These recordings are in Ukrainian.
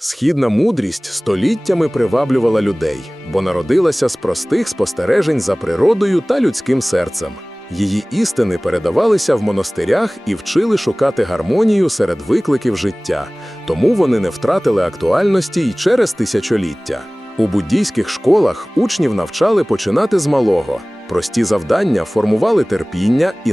Східна мудрість століттями приваблювала людей, бо народилася з простих спостережень за природою та людським серцем. Її істини передавалися в монастирях і вчили шукати гармонію серед викликів життя, тому вони не втратили актуальності й через тисячоліття. У буддійських школах учнів навчали починати з малого. Прості завдання формували терпіння і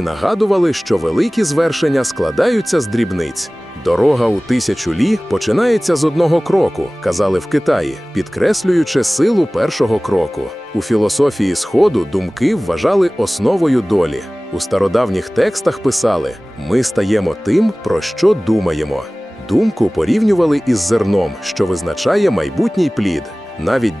нагадували, що великі звершення складаються з дрібниць. Дорога у тисячу лі починається з одного кроку, казали в Китаї, підкреслюючи силу першого кроку. У філософії Сходу думки вважали основою долі. У стародавніх текстах писали: ми стаємо тим, про що думаємо. Думку порівнювали із зерном, що визначає майбутній плід. Навіть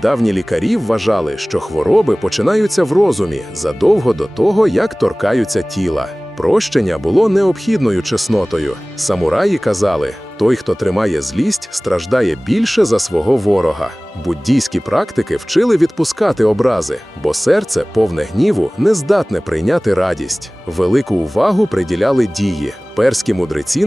давні лікарі вважали, що хвороби починаються в розумі задовго до того, як торкаються тіла. Прощення було необхідною чеснотою. Самураї казали: той, хто тримає злість, страждає більше за свого ворога. Буддійські практики вчили відпускати образи, бо серце, повне гніву, не здатне прийняти радість. Велику увагу приділяли дії. Перські мудреці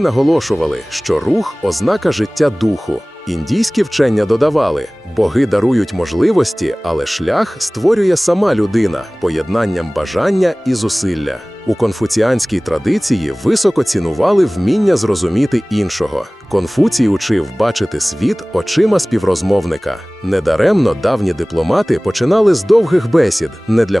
наголошували, що рух ознака життя духу. Індійські вчення додавали: боги дарують можливості, але шлях створює сама людина поєднанням бажання і зусилля. У конфуціанській традиції високо цінували вміння зрозуміти іншого. Конфуцій учив бачити світ очима співрозмовника. Недаремно давні дипломати починали з довгих бесід не для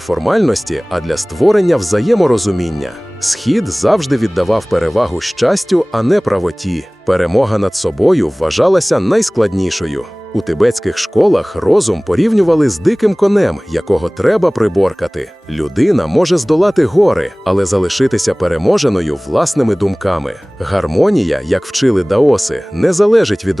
формальності, а для створення взаєморозуміння. Схід завжди віддавав перевагу щастю, а не правоті. Перемога над собою вважалася найскладнішою. У тибетських школах розум порівнювали з диким конем, якого треба приборкати. Людина може здолати гори, але залишитися переможеною власними думками. Гармонія, як вчили даоси, не залежить від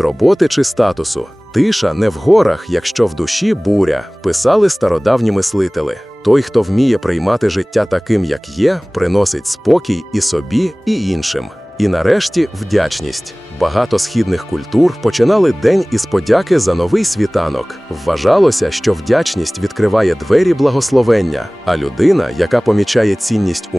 роботи чи статусу. Тиша не в горах, якщо в душі буря, писали стародавні мислителі. Той, хто вміє приймати життя таким, як є, приносить спокій і собі, і іншим. І нарешті вдячність. Багато східних культур починали день із подяки за новий світанок. Вважалося, що вдячність відкриває двері благословення, а людина, яка помічає цінність у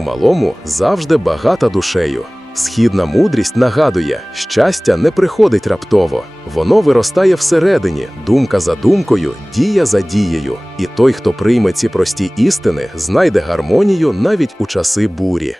малому, завжди багата душею. Східна мудрість нагадує, щастя не приходить раптово, воно виростає всередині, думка за думкою, дія за дією. І той, хто прийме ці прості істини, знайде гармонію навіть у часи бурі.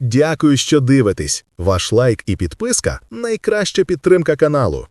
Дякую, що дивитесь. Ваш лайк і підписка найкраща підтримка каналу.